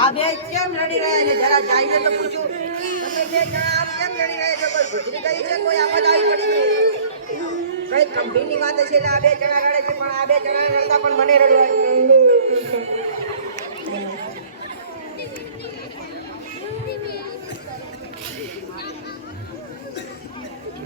આ બે કેમ લડી રહ્યા છે? જરા જાઈને તો પૂછું. તમે બે જણા આમ કેમ લડી રહ્યા છો? કોઈ ગુજરી ગઈ છે? કોઈ આફત આવી પડી છે? કઈ વાત છે ને આ બે જણા લડે છે પણ આ બે જણા લડતા પણ મને રડવા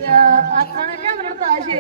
આ ત્રણે કેમ રડતા હશે?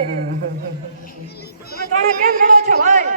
તમે ત્રણે કેમ રડો છો ભાઈ?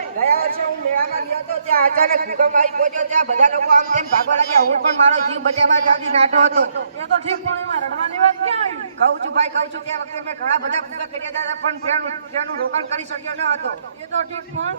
હતો ત્યાં અચાનક ભૂકંપ આવી પહોંચ્યો. ત્યાં બધા લોકો આમ તેમ ભાગવા લાગ્યા. હું પણ મારો જીવ બચાવવા ત્યાંથી નાઠો હતો. એ તો ઠીક પણ એમાં રડવાની વાત ક્યાં આવી? કહું છું ભાઈ કહું છું કે આ વખતે મેં ઘણા બધા ભૂકા કર્યા હતા પણ રોકાણ કરી શક્યો ન હતો. એ તો ઠીક પણ?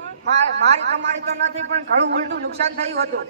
મારી કમાણી તો નથી પણ ઘણું ઉલટું નુકસાન થયું હતું.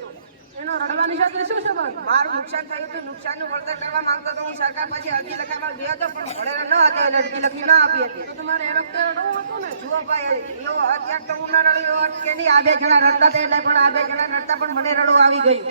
એનો રડવાની સાથે શું સંબંધ મારું નુકસાન થયું હતું નુકસાનનું વળતર કરવા માંગતો તો હું સરકાર પાસે અરજી લખાવવા ગયો હતો પણ ભણેલો ન હતો એટલે અરજી લખી ન આપી હતી. તો તમારે એ વખતે રડવું હતું ને? જુઓ ભાઈ એવો અત્યાર તો હું ના રડ્યો એવો કે નહીં. આ બે જણા રડતા હતા એટલે પણ આ બે જણા રડતા પણ મને રડવું આવી ગયું.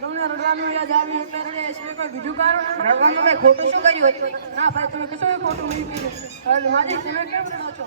તમને રડવાનું યાદ આવી એટલે છે કોઈ બીજું કારણ? રડવાનું મેં ખોટું શું કર્યું હતું? ના ભાઈ તમે કશો ખોટું નહીં કર્યું. માજી તમે કેમ રડો છો?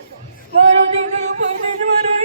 મારો દીકરો પરદેશમાં રહે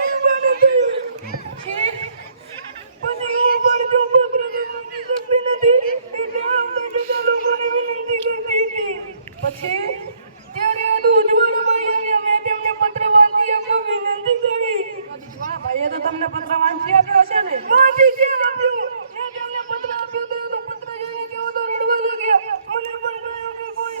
પછી ત્યારે આ દૂધવાળો ભાઈ આવ્યા અમે તેમને પત્ર વાંચી આપવા વિનંતી કરી. દૂધવાળા ભાઈએ તો તમને પત્ર વાંચી આપ્યો છે ને? વાંચી કેમ આપ્યો. મેં તેમને પત્ર આપ્યો તો તો પત્ર જોઈને કેવો તો રડવા લાગ્યા. મને પણ કહ્યું કે કોઈ.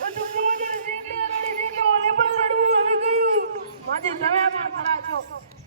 બધું સમાચાર છે એટલે રડી છે એટલે મને પણ રડવું આવી ગયું. માજી, તમે પણ ખરા છો.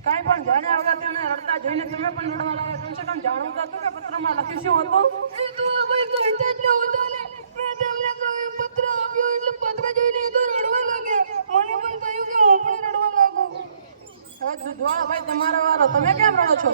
કાંઈ પણ જાણ્યા વગર તેમને રડતા જોઈને તમે પણ રડવા લાગ્યા. કમસે કમ જાણવું તો હતું કે પત્રમાં લખ્યું શું હતું? એ તો હવે કહેતા હવે ભાઈ તમારો વારો. તમે કેમ રડો છો?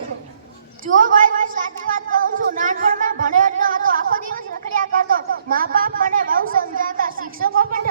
જો ભાઈ હું સાચી વાત કહું છું નાનપણમાં ભણ્યો જ ન હતો આખો દિવસ રખડ્યા કરતો. મા બાપ મને બહુ સમજાવતા શિક્ષકો પણ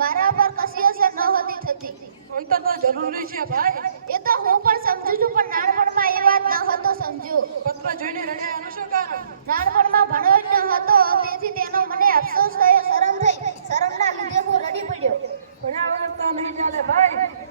મારા પર કશી અસર નહોતી થતી. અંતર તો જરૂરી છે ભાઈ. એ તો હું પણ સમજુ છું પણ નાનપણમાં એ વાત ન હતો સમજ્યો પત્ર જોઈને રડ્યા એનું શું કારણ? નાનપણમાં ભણ્યો જ ન હતો તેથી તેનો મને અફસોસ થયો શરમ થઈ. શરમના લીધે હું રડી પડ્યો. ભણ્યા વગર તો નહીં ચાલે ભાઈ.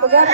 Pegang.